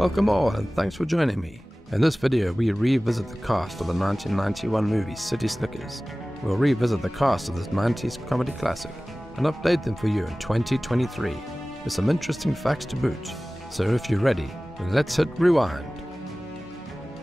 Welcome all and thanks for joining me. In this video we revisit the cast of the 1991 movie City Slickers. We'll revisit the cast of this 90s comedy classic and update them for you in 2023 with some interesting facts to boot. So if you're ready, let's hit rewind.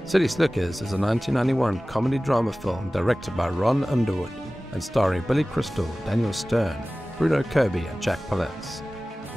City Slickers is a 1991 comedy drama film directed by Ron Underwood and starring Billy Crystal, Daniel Stern, Bruno Kirby and Jack Palance.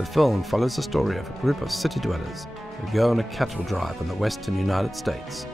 The film follows the story of a group of city dwellers who go on a cattle drive in the western United States.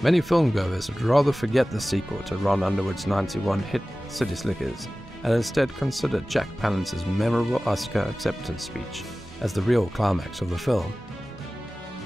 Many filmgoers would rather forget the sequel to Ron Underwood's 91 hit City Slickers and instead consider Jack Palance's memorable Oscar acceptance speech as the real climax of the film.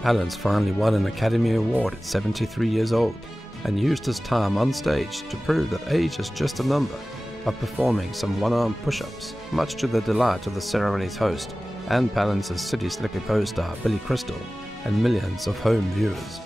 Palance finally won an Academy Award at 73 years old and used his time on stage to prove that age is just a number by performing some one-arm push-ups, much to the delight of the ceremony's host and Palance's City Slicker co-star Billy Crystal and millions of home viewers.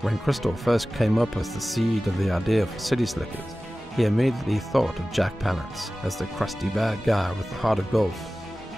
When Crystal first came up with the seed of the idea for City Slickers, he immediately thought of Jack Palance as the crusty bad guy with the heart of gold.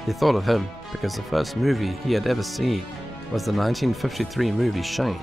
He thought of him because the first movie he had ever seen was the 1953 movie Shane,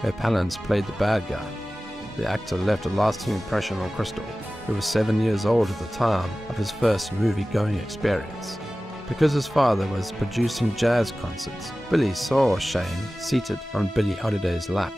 where Palance played the bad guy. The actor left a lasting impression on Crystal, who was seven years old at the time of his first movie-going experience. Because his father was producing jazz concerts, Billy saw Shane seated on Billie Holiday's lap.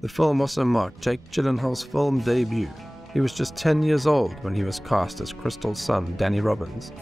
The film also marked Jake Gyllenhaal's film debut. He was just 10 years old when he was cast as Crystal's son, Danny Robbins.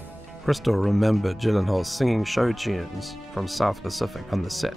Crystal remembered Gyllenhaal singing show tunes from South Pacific on the set.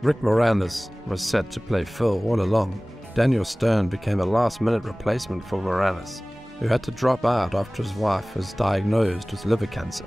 Rick Moranis was set to play Phil all along. Daniel Stern became a last-minute replacement for Moranis who had to drop out after his wife was diagnosed with liver cancer.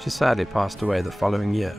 She sadly passed away the following year.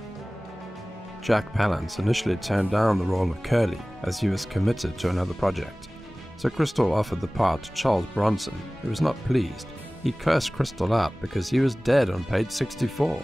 Jack Palance initially turned down the role of Curly as he was committed to another project. So Crystal offered the part to Charles Bronson, who was not pleased. He cursed Crystal out because he was dead on page 64.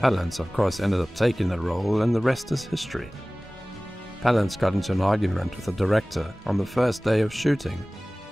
Palance of course ended up taking the role and the rest is history. Palance got into an argument with the director on the first day of shooting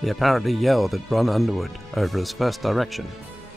he apparently yelled at Ron Underwood over his first direction,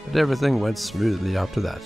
but everything went smoothly after that.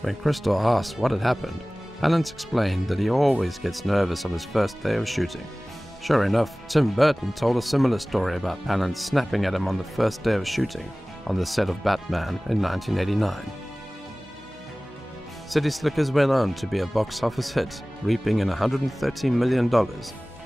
When Crystal asked what had happened, Palance explained that he always gets nervous on his first day of shooting. Sure enough, Tim Burton told a similar story about Palance snapping at him on the first day of shooting on the set of Batman in 1989. City Slickers went on to be a box office hit, reaping in $113 million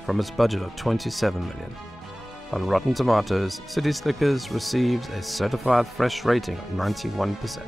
from its budget of 27 million. On Rotten Tomatoes, City Slickers received a certified fresh rating of 91%.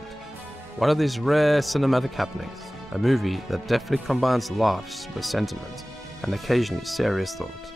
One of these rare cinematic happenings, a movie that deftly combines laughs with sentiment and occasionally serious thought.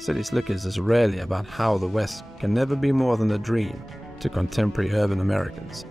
City Slickers is rarely about how the West can never be more than a dream to contemporary urban Americans.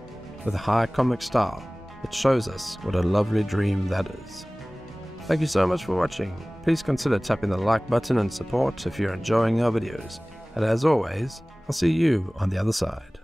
With a high comic style, it shows us what a lovely dream that is. Thank you so much for watching. Please consider tapping the like button and support if you're enjoying our videos. And as always, I'll see you on the other side.